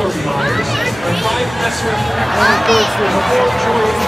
Number Toby Myers. Number five, Esra. Number four, Jordan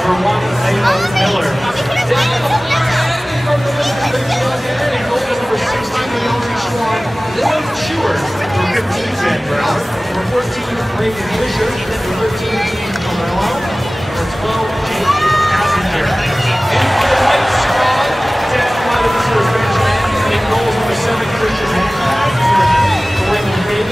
Number one, Ayla Miller. Number 16, Naomi Schwan. Lloyd Stewart. Number 15, Ben Brown. Number 14, Brayden Fisher.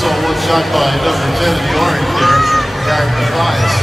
Saw one shot by number 10 in the orange there, Garrett Mathias.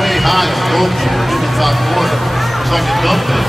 Way high on the goalkeeper in the top corner. It's like a dump in.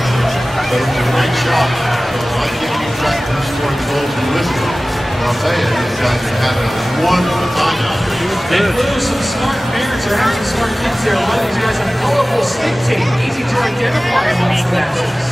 But it was a great shot. So I can't keep track of who scored the goals and whistle. But I'll tell you, these guys are having a wonderful time out here. And Blue, some smart parents are having some smart kids there. A lot of these guys have colorful stick tape, easy to identify amongst the masses.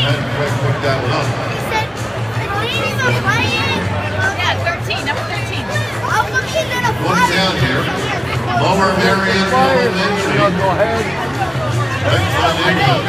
And Greg picked that one up. One Lower Merion Elementary. Right front end.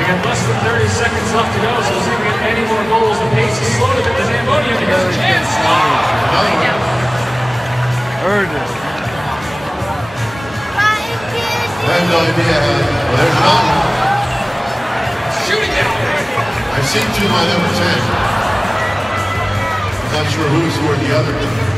We got less than 30 seconds left to go, so see if we get any more goals. The pace is slowed a bit. The Zambonian here's a chance. Heard it. I have no idea there's another one. Shooting down. I've seen two by number 10. I'm not sure who's who scored the other.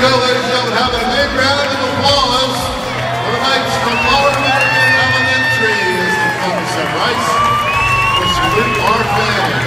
We go, ladies and gentlemen. Having a big round of applause for the Knights from Lower Merion Elementary as they focus their rights for salute our fans.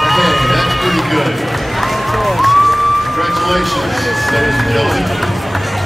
Okay, that's pretty good. Congratulations, ladies and gentlemen.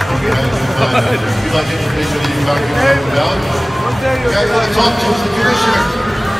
If you'd like information. Robert Valley, the guy you want to talk to is the commissioner.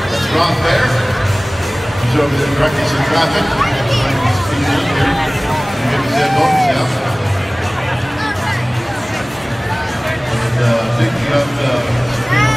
That's Ron Fair. He's over there some traffic. Now.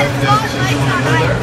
And uh, Central there.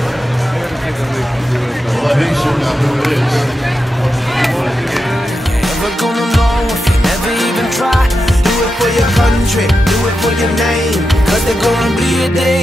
We'll let him sort out who it is. Never gonna know if you never even try. Do it for your country, do it for your name. Cause there's gonna be a day